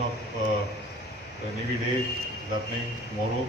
of uh, the Navy Day is happening tomorrow,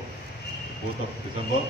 4th of December.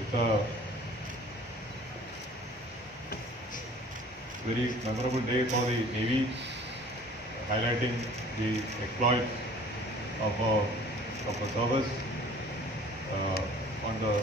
It's a very memorable day for the Navy, highlighting the exploits of our, of a service uh, on the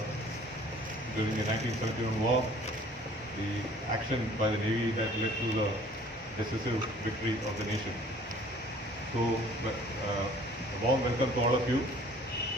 during the 1971 war, the action by the Navy that led to the decisive victory of the nation. So, uh, a warm welcome to all of you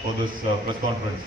for this uh, press conference.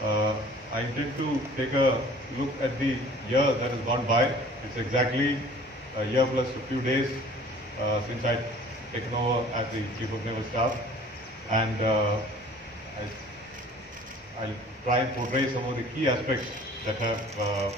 Uh, I intend to take a look at the year that has gone by. It's exactly a year plus a few days uh, since I taken over as the Chief of Naval Staff, and uh, I, I'll try and portray some of the key aspects that have uh,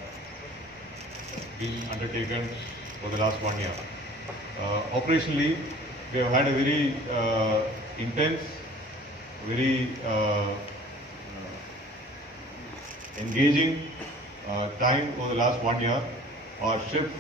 been undertaken for the last one year. Uh, operationally, we have had a very uh, intense, very uh, engaging uh, time over the last one year. Our ships,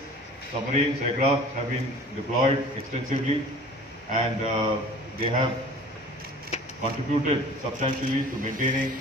submarines, aircraft have been deployed extensively and uh, they have contributed substantially to maintaining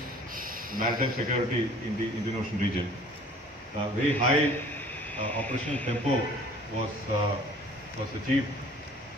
maritime security in the Indian Ocean region. A very high uh, operational tempo was, uh, was achieved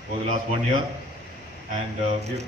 over the last one year and uh, we have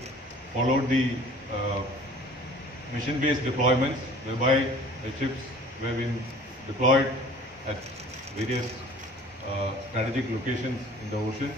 followed the uh, mission-based deployments whereby the ships were being deployed at various uh, strategic locations in the ocean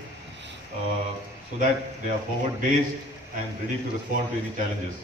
uh, so that they are forward-based and ready to respond to any challenges.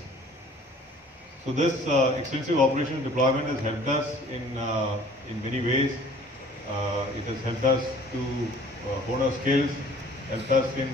So this uh, extensive operational deployment has helped us in, uh, in many ways. It has helped us to hone our skills, helped us in,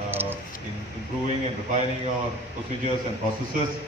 uh, in improving and refining our procedures and processes,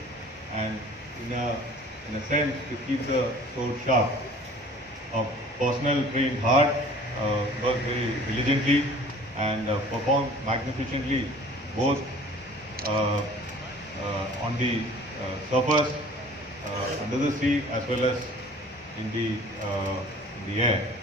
and in a, in a sense to keep the sword sharp. Our personnel trained hard, uh, worked very diligently, and uh, performed magnificently both uh, uh, on the uh, surface, under the sea, as well as in the in the air,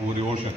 over the ocean.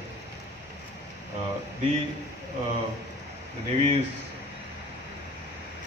Uh, the uh, the Navy is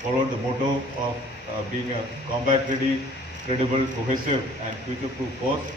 followed the motto of uh, being a combat-ready, credible, cohesive, and future-proof force,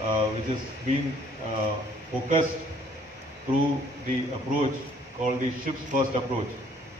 uh, which has been uh, focused through the approach called the ships first approach.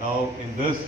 Now, in this,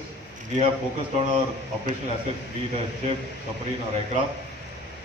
we have focused on our operational assets, be it a ship, submarine, or aircraft,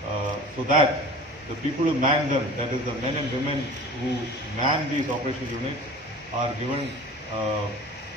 uh, so that the people who man them, that is the men and women who man these operational units, are given uh,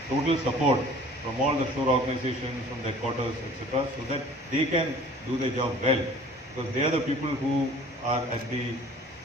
total support from all the shore organizations, from their quarters, etc., so that they can do their job well, because they are the people who are at the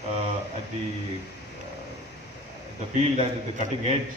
uh, at the uh, the field and at the cutting edge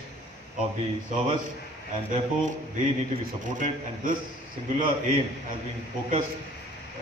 of the service, and therefore they need to be supported. And this singular aim has been focused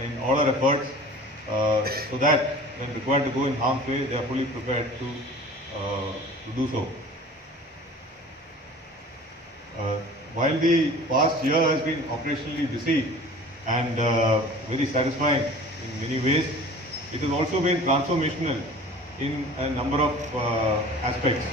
in all our efforts, so that when required to go in harm's way, they are fully prepared to uh, to do so. Uh, while the past year has been operationally busy and uh, very satisfying in many ways, it has also been transformational in a number of uh, aspects.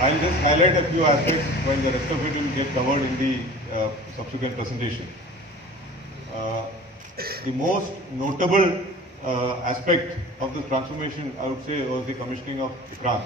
I'll just highlight a few aspects while the rest of it will get covered in the uh, subsequent presentation. Uh, the most notable uh, aspect of this transformation, I would say, was the commissioning of Vikrant.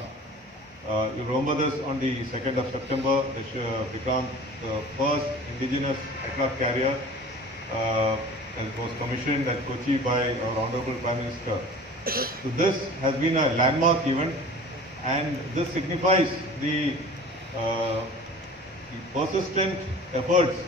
Uh, you remember this on the 2nd of September, which, uh, Vikrant, the first indigenous aircraft carrier, uh, was commissioned at Kochi by our Honorable Prime Minister. So this has been a landmark event and this signifies the, uh, the persistent efforts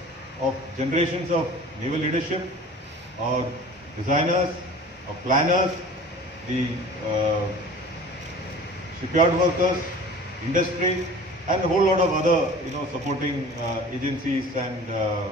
of generations of naval leadership, our designers, our planners, the uh, shipyard workers, industry, and a whole lot of other, you know, supporting uh, agencies and uh,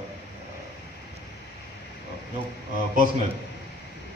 you know, uh, personnel.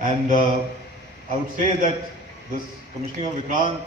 And uh, I would say that this commissioning of Vikrant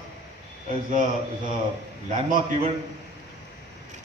is a, is a landmark event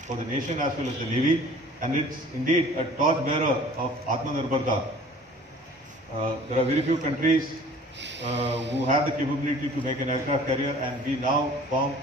for the nation as well as the Navy, and it's indeed a torchbearer of Atmanirbharta. Uh, there are very few countries uh, who have the capability to make an aircraft carrier, and we now form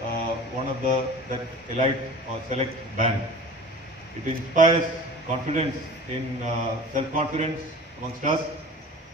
uh, one of the that elite or select band. It inspires confidence in self-confidence amongst us,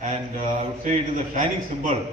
and uh, I would say it is a shining symbol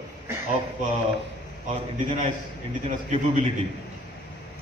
of uh, our indigenous indigenous capability.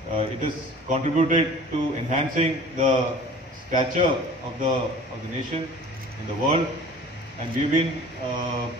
Uh, it has contributed to enhancing the stature of the of the nation in the world, and we've been uh,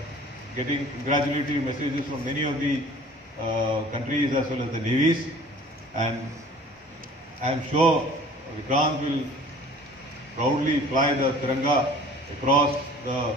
getting congratulatory messages from many of the uh, countries as well as the navies, and I'm sure Vikrant will proudly fly the Tiranga across the uh,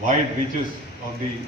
wide reaches of the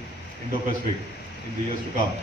Indo-Pacific in the years to come.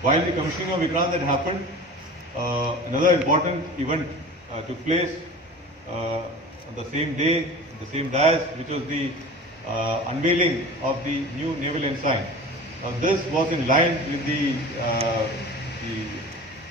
While the commissioning of Vikrant had happened, uh, another important event uh, took place uh, on the same day, the same dais, which was the uh, unveiling of the new naval ensign. Now, this was in line with the, uh, the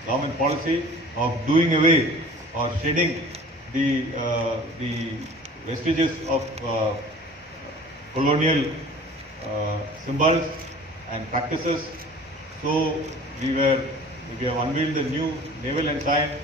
government policy of doing away or shedding the, uh, the vestiges of uh, colonial uh, symbols and practices. So we were we have unveiled the new naval ensign.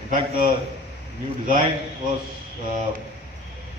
In fact, the new design was uh,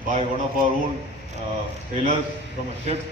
by one of our own uh, sailors from a ship,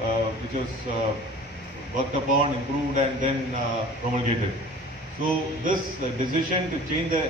uh, which was uh, worked upon, improved, and then promulgated. So this decision to change the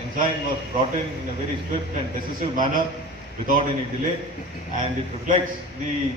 ensign was brought in in a very swift and decisive manner without any delay, and it reflects the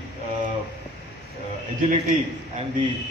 agility and the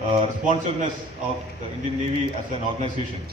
uh, responsiveness of the Indian Navy as an organization.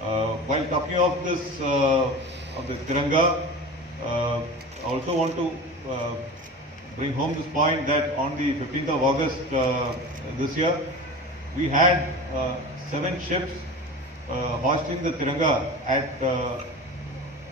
Uh, while talking of this, uh, of this Tiranga, I also want to uh, bring home this point that on the 15th of August uh, this year, we had uh, seven ships uh, hoisting the Tiranga at, uh,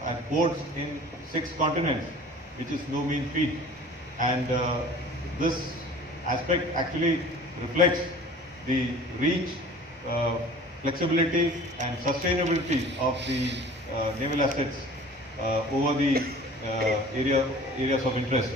at ports in six continents, which is no mean feat. And uh, this aspect actually reflects the reach, uh, flexibility, and sustainability of the uh, naval assets uh, over the uh, area areas of interest.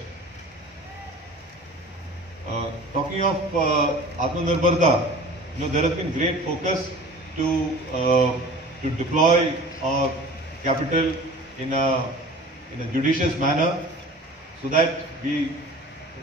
Uh, talking of uh, Atmanirbharta, you know, there has been great focus to uh, to deploy our capital in a in a judicious manner, so that we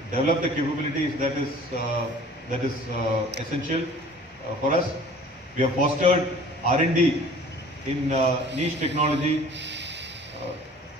develop the capabilities that is uh, that is uh, essential uh, for us. We have fostered R&D in uh, niche technology uh,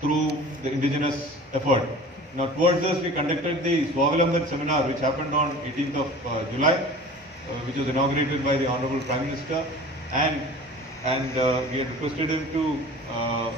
through the indigenous effort. Now, towards this, we conducted the Swavilamban seminar, which happened on 18th of uh, July, uh, which was inaugurated by the Honorable Prime Minister, and and uh, we had requested him to uh,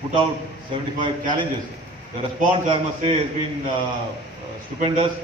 put out 75 challenges. The response, I must say, has been uh, uh, stupendous.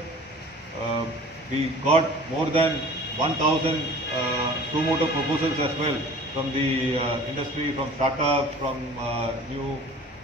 Uh, we got more than 1,000 uh, two motor proposals as well from the uh, industry, from startups, from uh, new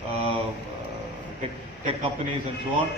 uh, tech, tech companies and so on,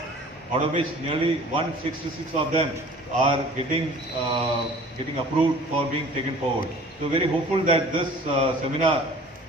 out of which nearly 166 of them are getting uh, getting approved for being taken forward. So very hopeful that this uh, seminar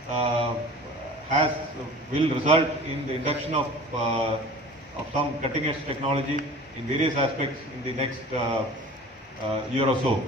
uh, has will result in the induction of of some cutting edge technology in various aspects in the next year or so.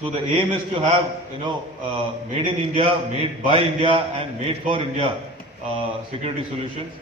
So the aim is to have, you know, uh, made in India, made by India, and made for India uh, security solutions,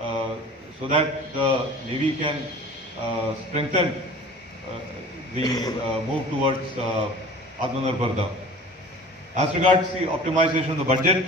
uh, so that the navy can uh, strengthen uh, the uh, move towards uh. As regards the optimization of the budget,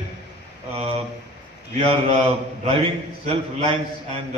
we are driving self-reliance and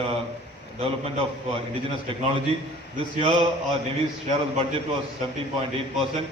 development of indigenous technology. This year, our Navy's share of the budget was 17.8 percent,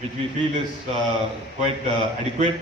which we feel is uh, quite uh, adequate.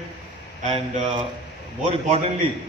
And uh, more importantly,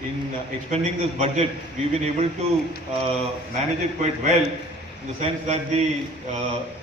in expending this budget, we've been able to manage it quite well in the sense that the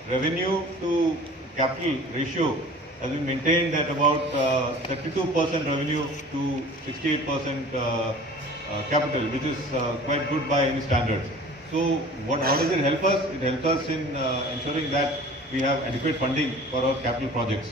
revenue to capital ratio has been maintained at about uh, 32% revenue to 68% uh, uh, capital, which is quite good by any standards. So, what, how does it help us? It helps us in ensuring that we have adequate funding for our capital projects.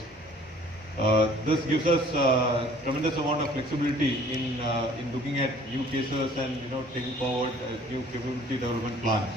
Uh, this gives us uh, tremendous amount of flexibility in uh, in looking at new cases and you know taking forward uh, new capability development plans.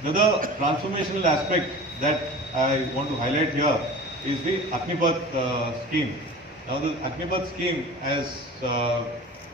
Another transformational aspect that I want to highlight here is the Agnipath uh, scheme. Now the Agnipath scheme has uh,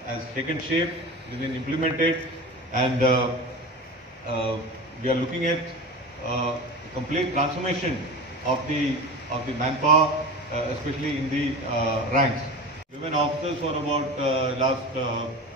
has taken shape, has been implemented, and we are looking at complete transformation of the of the manpower, uh, especially in the uh, ranks. Women officers for about uh, last,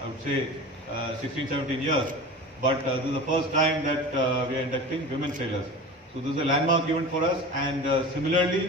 I would say, uh, 16, 17 years. But this is the first time that we are inducting women sailors. So this is a landmark event for us. And uh, similarly,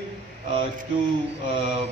uh, to uh,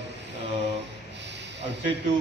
I would say to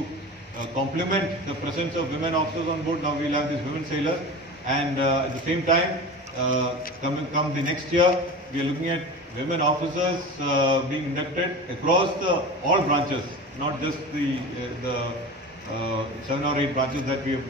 complement the presence of women officers on board, now we'll have these women sailors. And at the same time, uh, come, come the next year, we are looking at women officers uh, being inducted across the all branches, not just the uh, the uh, seven or eight branches that we have,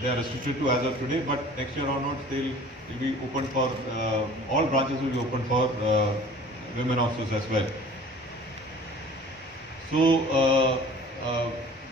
they are restricted to as of today. But next year onwards, they'll will be open for all branches will be open for women officers as well. So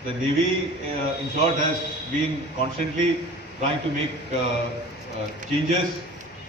the Navy, in short, has been constantly trying to make uh, uh, changes,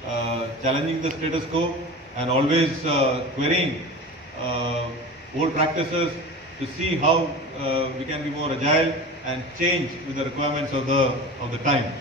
uh, challenging the status quo, and always querying old practices to see how we can be more agile and change with the requirements of the of the time.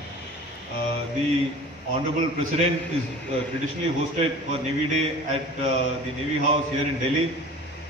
The Honorable President is uh, traditionally hosted for Navy Day at uh, the Navy House here in Delhi.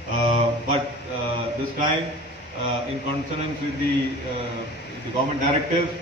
Uh, but this time, in consonance with the, the government directives,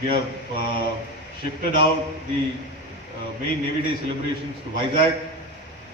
we have uh, shifted out the uh, main Navy Day celebrations to Vizag.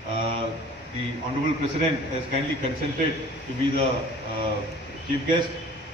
Uh, the Honorable President has kindly consented to be the uh, chief guest.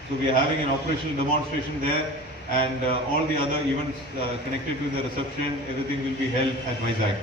So we are having an operational demonstration there and uh, all the other events uh, connected with the reception, everything will be held at Vizag.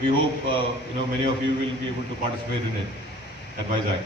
We hope uh, you know many of you will be able to participate in it at Vizag.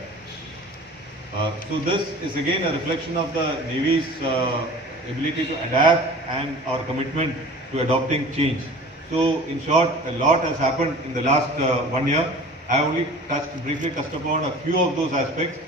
Uh, so this is again a reflection of the Navy's uh, ability to adapt and our commitment to adopting change. So in short, a lot has happened in the last uh, one year. I only touched, briefly touched upon a few of those aspects.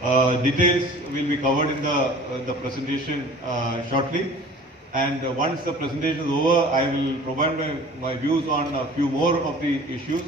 Uh, details will be covered in the, uh, the presentation uh, shortly. And uh, once the presentation is over, I will provide my, my views on a few more of the issues.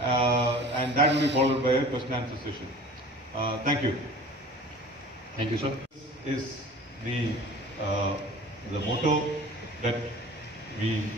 Uh, and that will be followed by a question and answer session. Uh, thank you. Thank you, sir. This Is the, the motto that we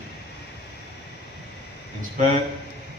inspire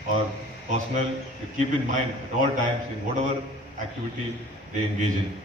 our personnel to keep in mind at all times in whatever activity they engage in.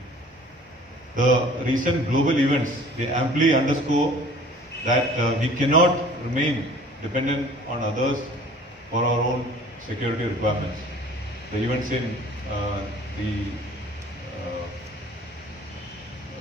The recent global events, they amply underscore that uh, we cannot remain dependent on others for our own security requirements. The events in uh, the uh,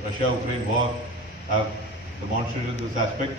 Russia-Ukraine war have demonstrated this aspect.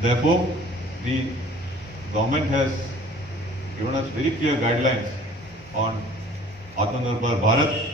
Therefore, the government has given us very clear guidelines on Atmanirbhar Bharat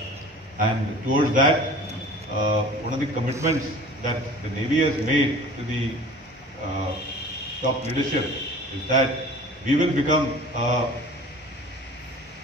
and towards that, uh, one of the commitments that the Navy has made to the uh, top leadership is that we will become uh,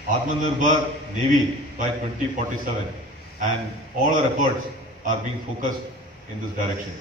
Atmanirbhar Navy by 2047 and all our efforts are being focused in this direction.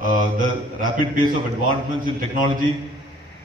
Uh, the rapid pace of advancements in technology,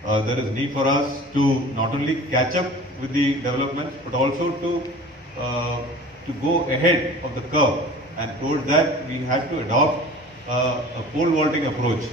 uh, there is need for us to not only catch up with the developments but also to uh, to go ahead of the curve and towards that we have to adopt uh, a pole vaulting approach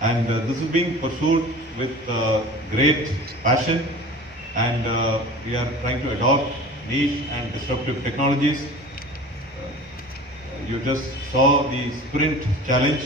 and uh, this is being pursued with uh, great passion and we are trying to adopt niche and disruptive technologies. Uh, you just saw the sprint challenge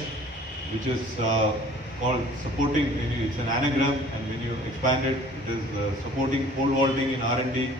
which is uh, called supporting, it's an anagram and when you expand it, it is uh, supporting pole vaulting in R&D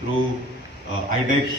through uh, IDEX,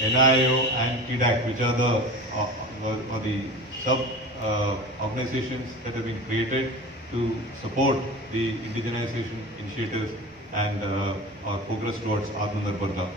NIO and TDAC which are the, uh, or, or the sub uh, organizations that have been created to support the indigenization initiatives and uh, our progress towards Atmanirbharta.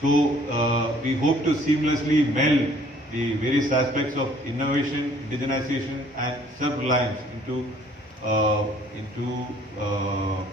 So uh, we hope to seamlessly meld the various aspects of innovation, indigenization and self-reliance into, uh, into uh,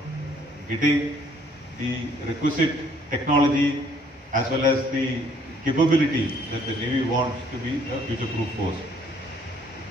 getting the requisite technology as well as the capability that the Navy wants to be a future-proof force.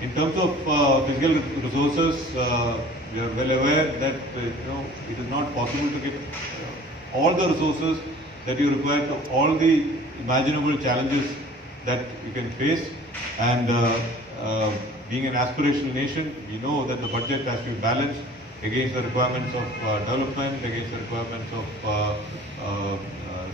In terms of uh, physical resources, uh, we are well aware that uh, you know it is not possible to get uh, all the resources that you require to all the imaginable challenges that you can face. And uh, uh, being an aspirational nation, we know that the budget has to be balanced against the requirements of uh, development, against the requirements of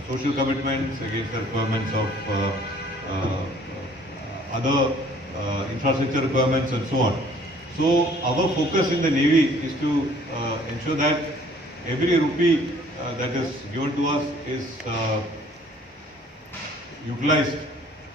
social commitments, against the requirements of other uh, infrastructure requirements and so on. So our focus in the Navy is to uh, ensure that every rupee uh, that is given to us is utilized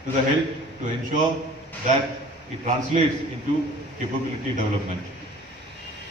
to the help to ensure that it translates into capability development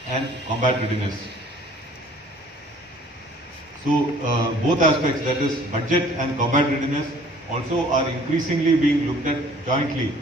and combat readiness. So uh, both aspects, that is budget and combat readiness, also are increasingly being looked at jointly,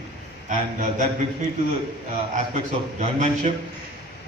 and uh, that brings me to the uh, aspects of jointmanship.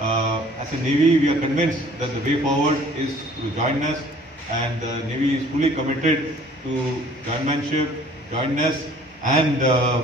Uh, as a Navy, we are convinced that the way forward is through jointness, and the Navy is fully committed to jointmanship, jointness, and uh, uh,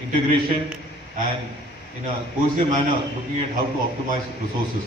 integration, and in a cohesive manner, looking at how to optimize resources.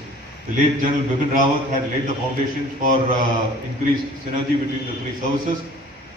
The late General Bipin Rawat had laid the foundations for uh, increased synergy between the three services,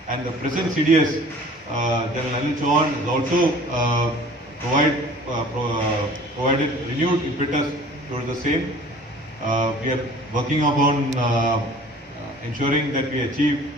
and the present CDS, uh, General Anil Chauhan, has also provide, pro- provided renewed impetus towards the same. Uh, we are working upon uh, ensuring that we achieve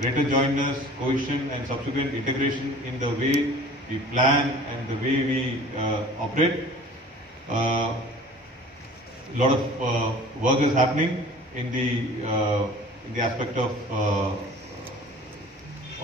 greater jointness, cohesion, and subsequent integration in the way we plan and the way we uh, operate. Uh, a lot of uh, work is happening in the uh, in the aspect of uh,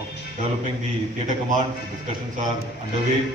of developing the theatre command. The discussions are underway.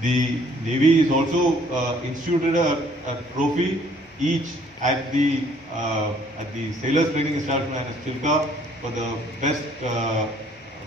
The Navy is also uh, instituted a, a trophy each at the uh, at the Sailors Training Establishment at Chilka for the best uh,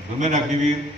women Agniveer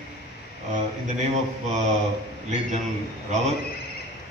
uh, in the name of uh, late General Rawat.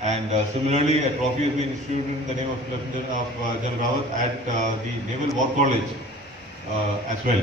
And uh, similarly, a trophy has been issued in the name of of uh, General Rawat at uh, the Naval War College uh, as well.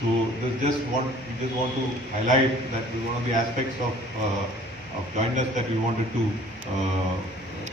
So this just want we just want to highlight that one of the aspects of uh, of jointness that we wanted to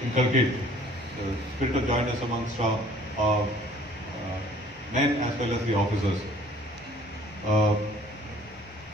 inculcate the spirit of jointness amongst our, men as well as the officers. Uh,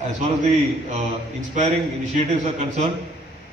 as far as the uh, inspiring initiatives are concerned,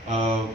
uh,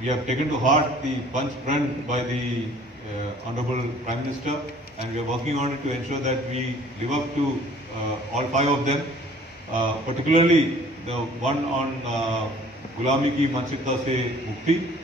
we have taken to heart the Panch Pran by the uh, Honorable Prime Minister and we are working on it to ensure that we live up to all five of them, particularly the one on Gulami ki Mansikta se Mukti.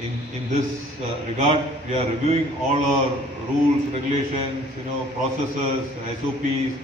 In, in this uh, regard, we are reviewing all our rules, regulations, you know, processes, SOPs,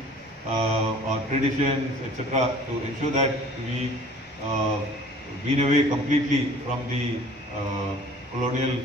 our traditions, etc., to ensure that we uh, wean away completely from the uh, colonial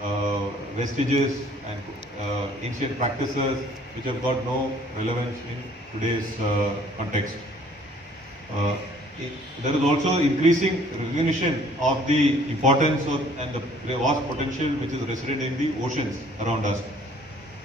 uh, vestiges and uh, ancient practices which have got no relevance in today's uh, context. Uh, there is also increasing recognition of the importance of, and the vast potential which is resident in the oceans around us.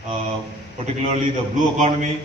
Uh, particularly the blue economy.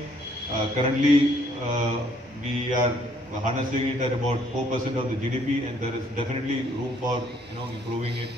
Uh, currently, uh, we are harnessing it at about 4% of the GDP, and there is definitely room for you know improving it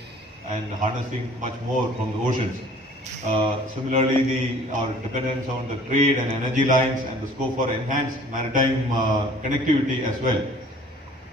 and harnessing much more from the oceans. Uh, similarly, the our dependence on the trade and energy lines and the scope for enhanced maritime uh, connectivity as well.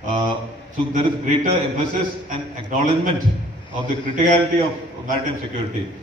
Uh, so there is greater emphasis and acknowledgement of the criticality of maritime security.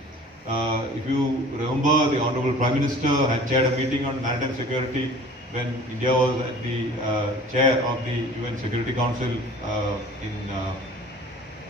Uh, if you remember, the Honorable Prime Minister had chaired a meeting on maritime security when India was at the uh, chair of the UN Security Council uh, in uh,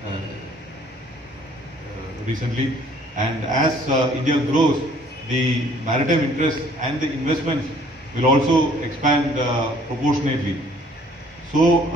uh, recently. And as uh, India grows, the maritime interest and the investments will also expand proportionately. So,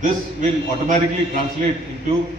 this will automatically translate into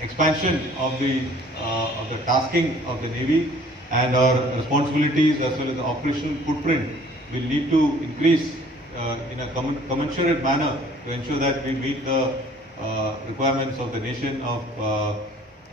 expansion of the uh, of the tasking of the navy and our responsibilities as well as the operational footprint will need to increase uh, in a commen- commensurate manner to ensure that we meet the uh, requirements of the nation of, uh,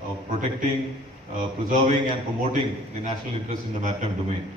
of protecting, uh, preserving and promoting the national interest in the maritime domain.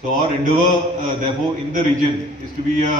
So our endeavor, uh, therefore, in the region is to be a,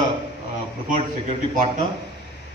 uh preferred security partner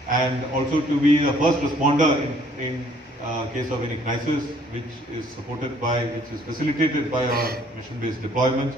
and also to be the first responder in, in case of any crisis, which is supported by, which is facilitated by our mission-based deployment.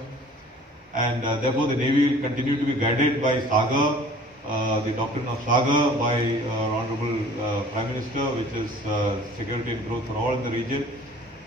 And uh, therefore, the Navy will continue to be guided by SAGAR, uh, the doctrine of SAGAR by uh, Honorable uh, Prime Minister, which is uh, security and growth for all in the region.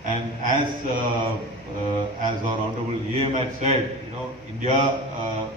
And as uh, uh, as our Honorable EM had said, you know, India uh,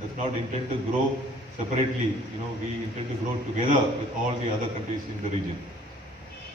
does not intend to grow separately. You know, we intend to grow together with all the other countries in the region.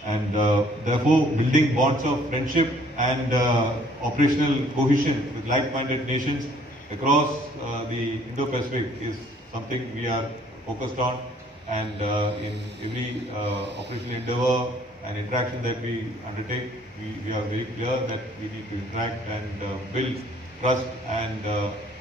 And uh, therefore, building bonds of friendship and uh, operational cohesion with like-minded nations across uh, the Indo-Pacific is something we are focused on. And uh, in every uh, operational endeavor and interaction that we undertake, we, we are very clear that we need to interact and uh, build trust and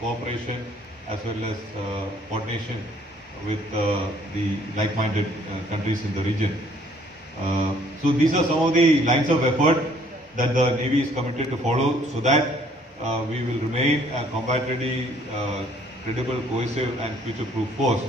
cooperation as well as coordination with the like-minded countries in the region. Uh, so these are some of the lines of effort that the Navy is committed to follow so that uh, we will remain a combat ready, uh, credible, cohesive and future-proof force.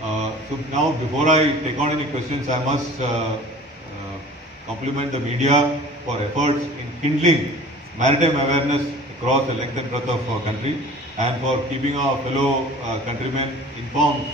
Uh, so now before I take on any questions, I must uh, compliment the media for efforts in kindling maritime awareness across the length and breadth of our country and for keeping our fellow countrymen informed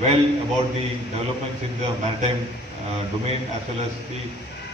well about the developments in the maritime uh, domain as well as the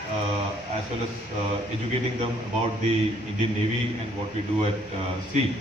uh, as well as uh, educating them about the Indian Navy and what we do at uh, sea.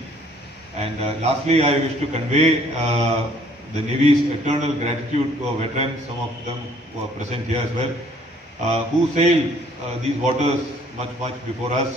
And uh, lastly, I wish to convey uh, the Navy's eternal gratitude to our veterans, some of them who are present here as well, who sailed these waters much, much before us.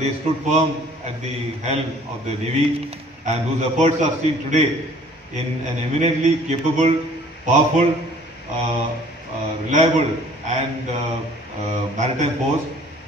They stood firm at the helm of the Navy and whose efforts are seen today in an eminently capable, powerful, uh, uh, reliable and uh, uh, maritime force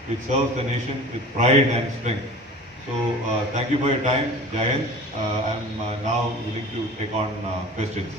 which serves the nation with pride and strength. So uh, thank you for your time, Jayan. I'm uh, now willing to take on questions.